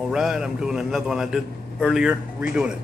All right, I'm doing another one I did earlier, redoing it.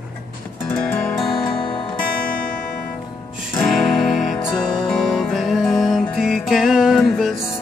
Sheets of empty canvas,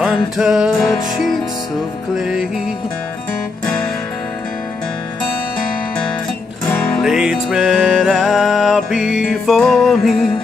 untouched sheets of clay. Laid spread out before me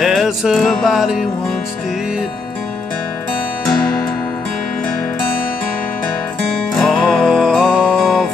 as her body once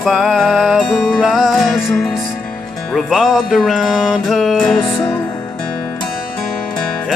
five horizons revolved around her soul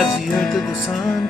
as the earth of the sun.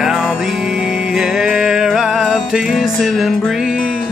Now the air I've tasted and breathed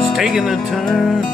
is taking a turn.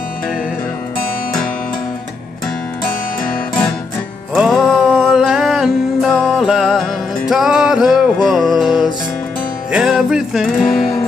All and all I taught her was everything.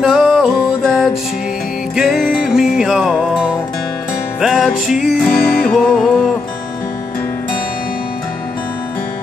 Know that she gave me all that she wore.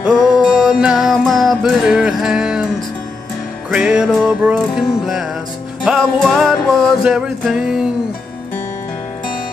Oh, now my bitter hands cradle broken glass of what was everything.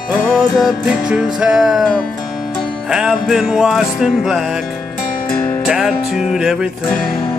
Oh, the pictures have have been washed in black, tattooed everything.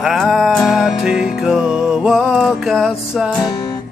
I take a walk outside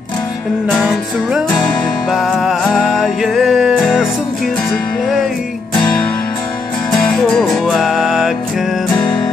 and I'm surrounded by, yeah, some kids at play. Oh, I can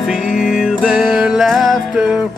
feel their laughter.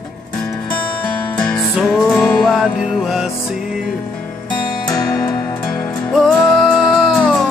So why do I see? Oh,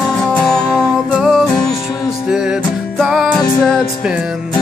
those twisted thoughts that spin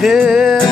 head.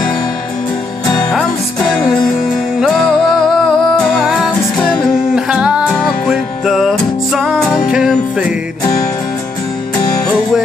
I'm spinning, oh, I'm spinning. How quick the sun can fade away.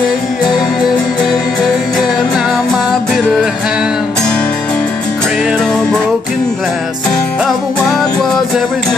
Yeah, yeah, yeah, yeah. Now my bitter hands cradle broken glass of what was everything.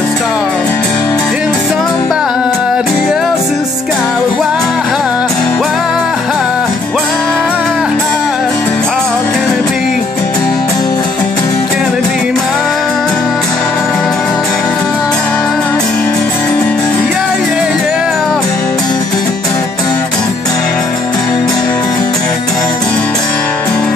a star.